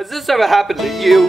Has this ever happened to you?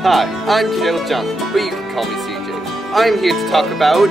Hi, I'm Caleb Johnson, but you can call me CJ. I'm here to talk about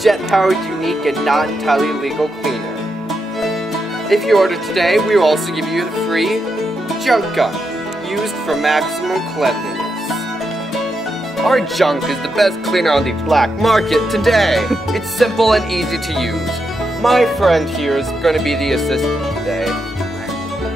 Jet Powered Unique and Not Entirely Legal Cleaner. If you order today, we will also give you the free Junk Gun, used for maximum cleanliness. Our junk is the best cleaner on the black market today. it's simple and easy to use. My friend here is going to be the assistant today.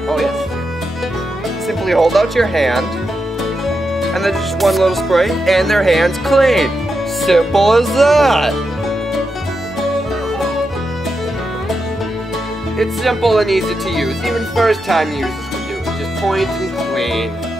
Oh yes. Simply hold out your hand, and then just one little spray, and their hand's clean. Simple as that. It's simple and easy to use. Even first time users can do it. Just point and clean.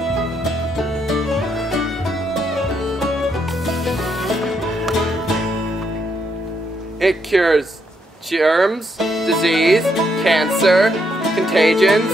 It cures germs, disease, cancer, contagions,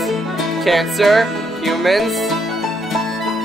cancer, humans.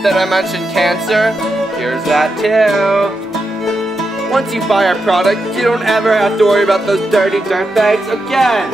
Did I mention cancer? Here's that too. Once you buy our product, you don't ever have to worry about those dirty dirt bags again.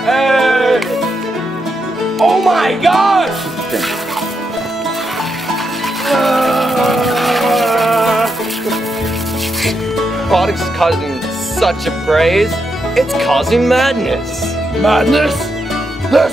Hey! Oh my gosh! Products is causing such a craze. it's causing madness. Madness? This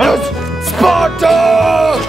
is Sparta!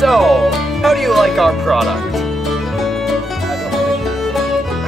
So, how do you like our product?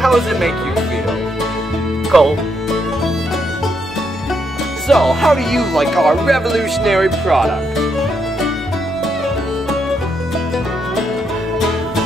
How does it make you feel? Cold. So, how do you like our revolutionary product?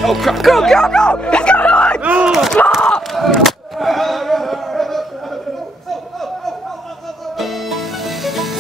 Oh crap! Go, go, go! He's got it! Oh.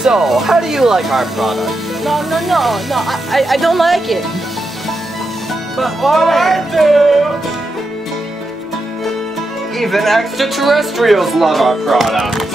So, how do you like our product? No, no, no, no. I, I, I don't like it. But why do? Even extraterrestrials love our product.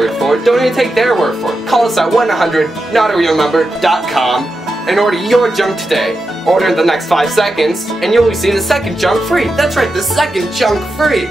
Word for it. Don't even take their word for it. Call us at 1-800-NOT-A-REAL-NUMBER.com and order your junk today. Order in the next five seconds, and you'll receive the second junk free. That's right, the second junk free.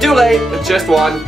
Too late. It's just one.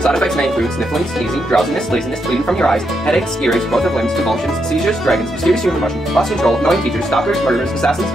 Side effects may include sniffling, sneezing, drowsiness, laziness, bleeding from your eyes, headaches, earaches, growth of limbs, convulsions, seizures, dragons, mysterious human motion, lost control, annoying teachers, stalkers, murderers, assassins,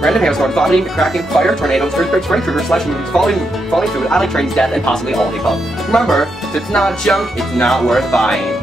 random hailstorms, vomiting, cracking, fire, tornadoes, earthquakes, rain triggers, slash movies, falling, falling food, alley trains, death, and possibly all of the above. Remember, if it's not junk, it's not worth buying.